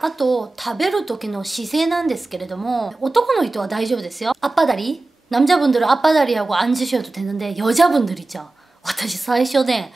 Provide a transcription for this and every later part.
あと食べる時の姿勢なんですけれども男の人は大丈夫ですよ앞바다리남자분들은앞바다리하고앉으셔도되는데여자분들이죠私最初ね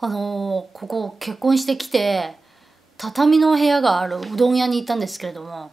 あのー、ここ結婚してきて畳の部屋があるうどん屋に行ったんですけれども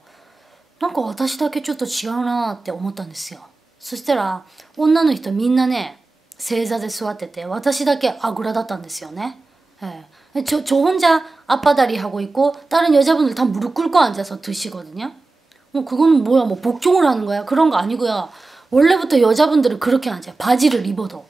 なんか私だけちょっと違うなって思ったんですよそしたら女の人みんなね正座で座ってて私だけあぐらだったんですよね 예. 저, 저 혼자 앞바다리 하고 있고 다른 여자분들 다 무릎 꿇고 앉아서 드시거든요. 뭐 그거는 뭐야 뭐 복종을 하는 거야 그런 거 아니고요. 원래부터 여자분들은 그렇게 앉아요. 바지를 입어도.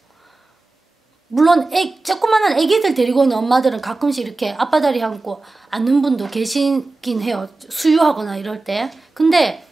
물론 애, 조그마한 애기들 데리고 있는 엄마들은 가끔씩 이렇게 앞바다리 하고 앉는 분도 계시긴 해요. 수유하거나 이럴 때. 근데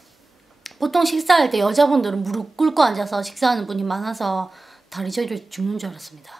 보통 식사할 때 여자분들은 무릎 꿇고 앉아서 식사하는 분이 많아서 다리 저리 죽는 줄 알았습니다.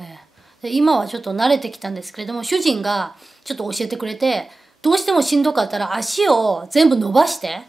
예. で今はちょっと慣れてきたんですけれども主人がちょっと教えてくれてどうしてもしんどかったら足を全部伸ばして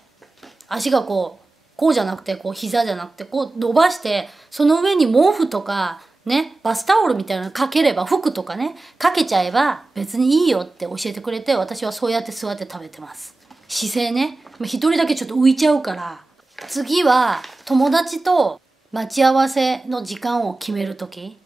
足がこうこうじゃなくてこう膝じゃなくてこう伸ばしてその上に毛布とかねバスタオルみたいなのかければ服とかねかけちゃえば別にいいよって教えてくれて私はそうやって座って食べてます。姿勢ね一人だけちょっと浮いちゃうから次は友達と待ち合わせの時間を決める時。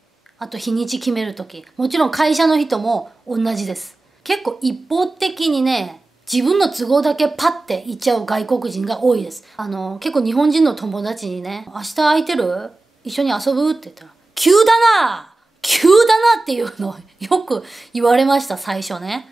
あと日にち決める時。もちろん会社の人も同じです。結構一方的にね自分の都合だけパッて言っちゃう外国人が多いです。あの結構日本人の友達にね「明日空いてる？一緒に遊ぶ?」って言ったら「急だな急だな」っていうのを よく言われました最初ね。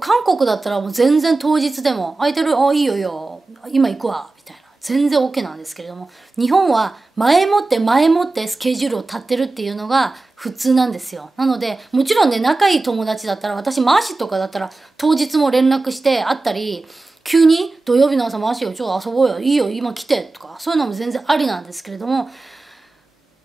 韓国だったらもう全然当日でも「空いてるあいいよいいよ。今行くわ」みたいな。全然 OK なんですけれども日本は前もって前もってスケジュールを立ってるっていうのが普通なんですよ。なのでもちろんね仲いい友達だったら私マーシとかだったら当日も連絡して会ったり急に土曜日の朝マーシよちょっと遊ぼうよいいよ今来てとかそういうのも全然ありなんですけれども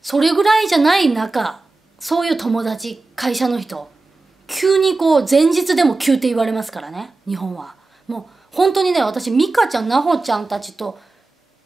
それぐらいじゃない中そういう友達会社の人急にこう前日でも急って言われますからね日本は。もう本当にね私美香ちゃん奈穂ちゃんたちと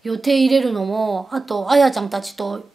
予定入れるのもあとあやちゃんたちと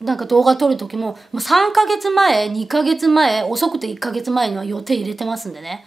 なんか動画撮る時ももう3ヶ月前2ヶ月前遅くて1ヶ月前には予定入れてますんでね。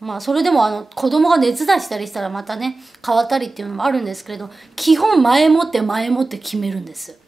まあそれでもあの子供が熱出したりしたらまたね変わったりっていうのもあるんですけれど基本前もって前もって決めるんです。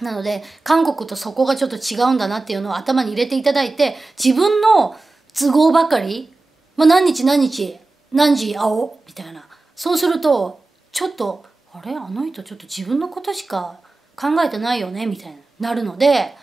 なので韓国とそこがちょっと違うんだなっていうのを頭に入れていただいて自分の都合ばかり、まあ、何日何日何時会おうみたいな。そうするとちょっとあれ？あの人ちょっと自分のことしか考えてないよね？みたいになるので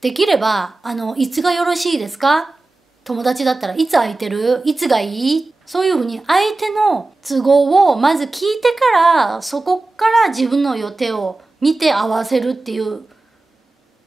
できればあのいつがよろしいですか？友達だったらいつ空いてる？いつがいい？そういうふうに相手の都合をまず聞いてからそこから自分の予定を見て合わせるっていう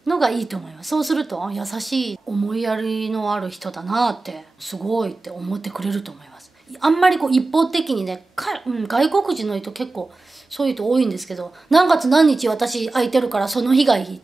のがいいと思います。そうすると優しい思いやりのある人だなってすごいって思ってくれると思います。あんまりこう一方的にね、うん、外国人の人結構そういう人多いんですけど何月何日私空いてるからその日がいい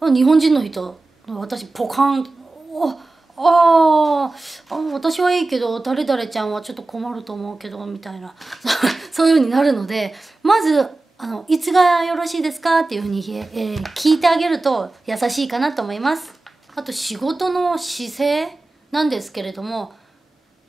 日本人の人私ポカンああ私はいいけど誰々ちゃんはちょっと困ると思うけどみたいな そういうふうになるのでまずあのいつがよろしいですかっていうふうに、えー、聞いてあげると優しいかなと思います。あと仕事の姿勢なんですけれども、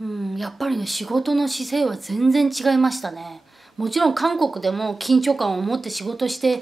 うん、やっぱりね仕事の姿勢は全然違いましたね。もちろん韓国でも緊張感を持って仕事して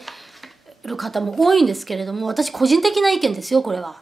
る方も多いんですけれども私個人的な意見ですよこれは。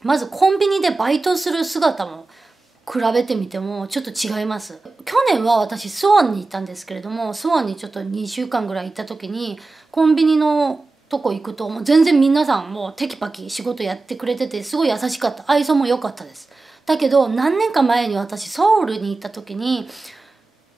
まずコンビニでバイトする姿も比べてみてもちょっと違います。去年は私スワンに行ったんですけれどもスワンにちょっと2週間ぐらい行った時にコンビニのとこ行くともう全然皆さんもうテキパキ仕事やってくれててすごい優しかった。愛想も良かったです。だけど何年か前に私ソウルに行った時に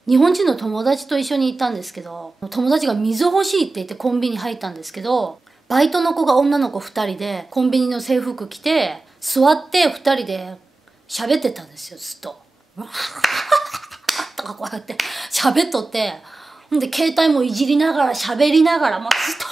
日本人の友達と一緒に行ったんですけど友達が水欲しいって言ってコンビニ入ったんですけどバイトの子が女の子2人でコンビニの制服着て座って2人で喋ってたんですよずっと。とかこうやって喋っとってほんで携帯もいじりながら喋りながらもうずっと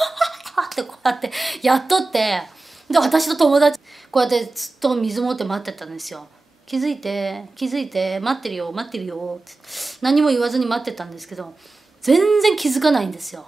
ってこうやってやっとってで私と友達こうやってずっと水持って待ってたんですよ。気づいて気づいて待ってるよ待ってるよって何も言わずに待ってたんですけど全然気づかないんですよ。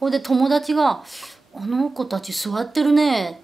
ほいで友達が「あの子たち座ってるね」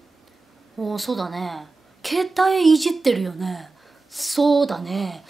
「おおそうだね」「携帯いじってるよね」「そうだね」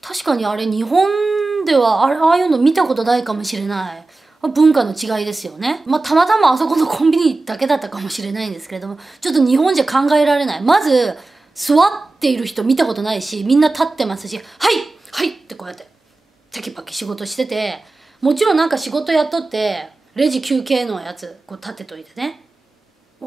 確かにあれ日本ではあれああいうの見たことないかもしれない文化の違いですよね。まあ、たまたまあそこのコンビニだけだったかもしれないんですけれども、ちょっと日本じゃ考えられない。まず、座っている人見たことないし、みんな立ってますし、はいはいってこうやって、テキパキ仕事してて、もちろんなんか仕事やっとって、レジ休憩のやつ、こう立てといてね。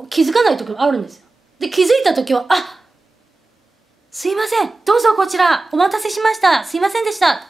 気づかない時もあるんですよ。で、気づいた時は、あすいませんどうぞこちらお待たせしましたすいませんでした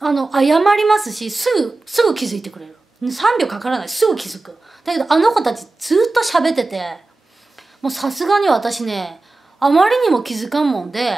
あの、謝りますし、すぐ、すぐ気づいてくれる。3秒かからない。すぐ気づく。だけど、あの子たちずっと喋ってて、もうさすがに私ね、あまりにも気づかんもんで、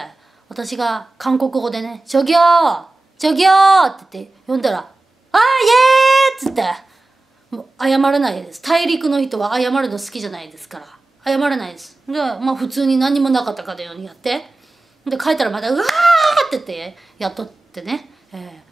私が韓国語でね、ちょぎょーちょぎょーって言って読んだら、あーイエーっつって、もう謝らないです。大陸の人は謝るの好きじゃないですから。謝らないです。で、まあ普通に何もなかったかのようにやって、で、帰ったらまた、うわーって言って、やっとってね。えー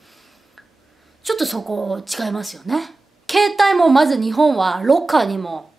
ちょっとそこ違いますよね。携帯もまず日本はロッカーにも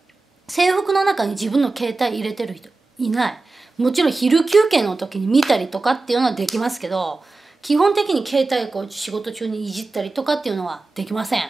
制服の中に自分の携帯入れてる人いない。もちろん昼休憩の時に見たりとかっていうのはできますけど、基本的に携帯こう仕事中にいじったりとかっていうのはできません。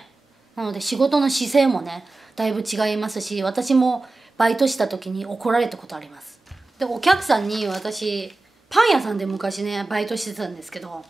なので仕事の姿勢もね、だいぶ違いますし、私もバイトした時に怒られたことあります。で、お客さんに私、パン屋さんで昔ね、バイトしてたんですけど、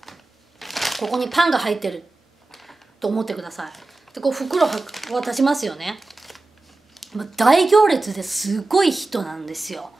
ここにパンが入ってると思ってくださいでこう袋渡しますよね大行列ですごい人なんですよ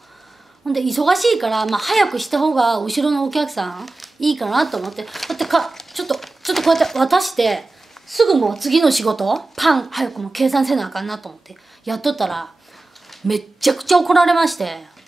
ほんで忙しいから、まあ、早くした方が後ろのお客さんいいかなと思って。だってかちょっとちょっとこうやって渡してすぐもう次の仕事パン早くも計算せなあかんなと思ってやっとったらめっちゃくちゃ怒られまして。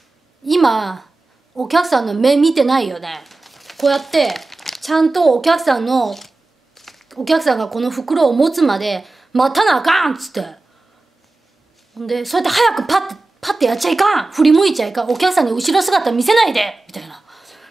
今お客さんの目見てないよね。こうやってちゃんとお客さんのお客さんがこの袋を持つまで待たなあかんっつって。ほんで、そうやって早くパッて、パッてやっちゃいかん振り向いちゃいかんお客さんに後ろ姿見せないでみたいな。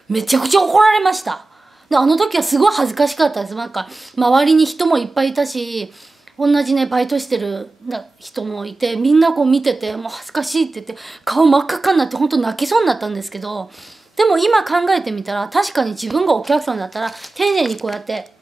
めちゃくちゃ怒られました。で、あの時はすごい恥ずかしかったです。なんか、周りに人もいっぱいいたし、同じね、バイトしてる人もいて、みんなこう見てて、もう恥ずかしいって言って、顔真っ赤っかになって本当泣きそうになったんですけど、でも今考えてみたら、確かに自分がお客さんだったら、丁寧にこうやって、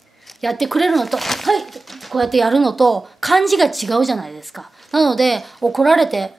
やってくれるのと、はい、こうやってやるのと感じが違うじゃないですか。なので、怒られて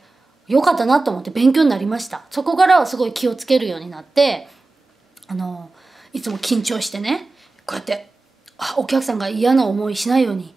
よかったなと思って勉強になりました。そこからはすごい気をつけるようになって、あの、いつも緊張してね、こうやって、お客さんが嫌な思いしないように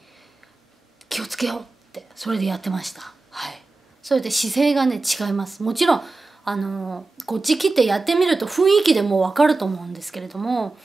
気をつけようって、それでやってました。はい。それで姿勢がね、違います。もちろん、あの、こっち来てやってみると雰囲気でもうわかると思うんですけれども、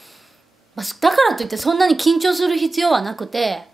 だからといってそんなに緊張する必要はなくて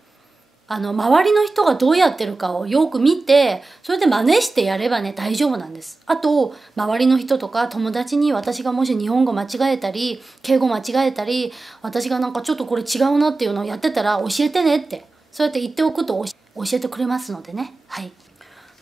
あの周りの人がどうやってるかをよく見てそれで真似してやればね大丈夫なんです。あと周りの人とか友達に私がもし日本語間違えたり敬語間違えたり私がなんかちょっとこれ違うなっていうのをやってたら教えてねってそうやって言っておくと教えてくれますのでね。はい。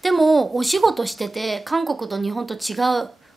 でもお仕事してて韓国と日本と違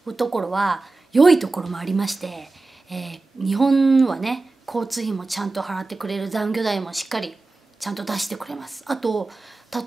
うところは良いところもありまして、えー、日本はね交通費もちゃんと払ってくれる残業代もしっかりちゃんと出してくれますあと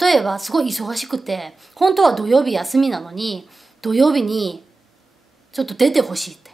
例えばすごい忙しくて本当は土曜日休みなのに土曜日にちょっと出てほしいって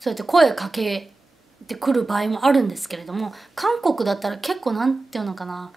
そうやって声かけてくる場合もあるんですけれども韓国だったら結構なんていうのかな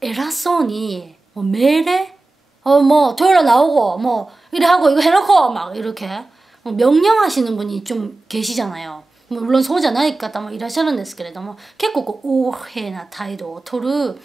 偉そうにもう命令어뭐토요일에나오고뭐이래하고이거해놓고막이렇게뭐명령하시는분이좀계시잖아요 もちろんそうじゃない方もいらっしゃるんですけれども結構こう横柄な態度を取る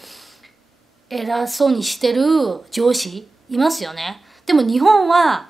偉そうにしてる上司いますよね。でも日本は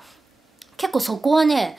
結構そこはね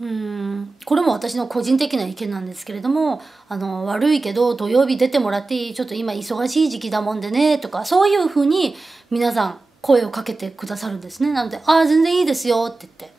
うんこれも私の個人的な意見なんですけれどもあの悪いけど土曜日出てもらっていいちょっと今忙しい時期だもんでねとかそういうふうに皆さん声をかけてくださるんですねなので「ああ全然いいですよ」って言って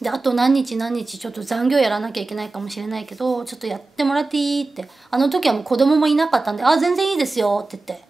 であと何日何日ちょっと残業やらなきゃいけないかもしれないけどちょっとやってもらっていいってあの時はもう子供もいなかったんで「あ全然いいですよ」って言って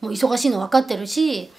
もう忙しいの分かってるし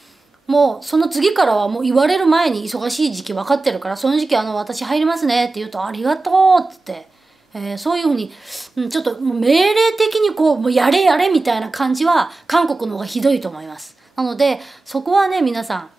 もうその次からはもう言われる前に忙しい時期分かってるからその時期あの私入りますねって言うと「ありがとう」って言って。えー、そういうふうに、うん、ちょっともう命令的にこうもうやれやれみたいな感じは韓国の方がひどいと思います。なのでそこはね皆さん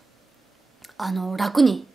あの楽に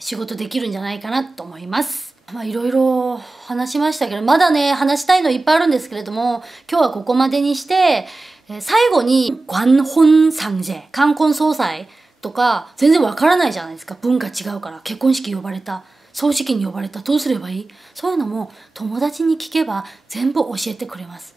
仕事できるんじゃないかなと思います。 まあいろいろ話しましたけど、まだね、話したいのいっぱいあるんですけれども、今日はここまでにして、え最後に、관혼상제、冠婚葬祭とか、全然わからないじゃないですか。文化違うから。結婚式呼ばれた。葬式に呼ばれた。どうすればいいそういうのも友達に聞けば全部教えてくれます。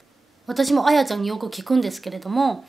私もあやちゃんによく聞くんですけれども、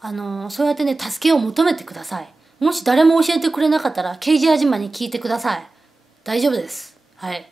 あのそうやってね、助けを求めてください。 もし誰も教えてくれなかったら、ケージアジマに聞いてください。大丈夫です。はい。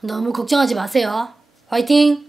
너무 걱정하지 마세요. 화이팅!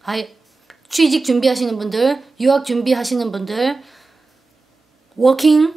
하이. 취직 준비하시는 분들, 유학 준비하시는 분들, 워킹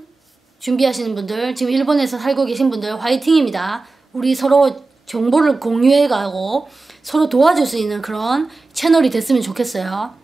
준비하시는 분들, 지금 일본에서 살고 계신 분들 화이팅입니다. 우리 서로 정보를 공유해 가고 서로 도와줄 수 있는 그런 채널이 됐으면 좋겠어요.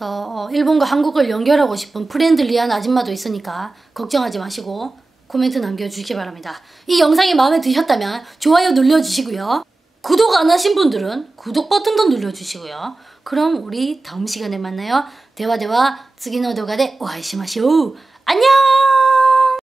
그래서 어, 일본과 한국을 연결하고 싶은 프렌들리한 아줌마도 있으니까 걱정하지 마시고 코멘트 남겨주시기 바랍니다. 이 영상이 마음에 드셨다면 좋아요 눌러주시고요. 구독 안 하신 분들은 구독 버튼도 눌러주시고요. 그럼 우리 다음 시간에 만나요. 대화 대화 次の動画でお会いしましょう. 안녕!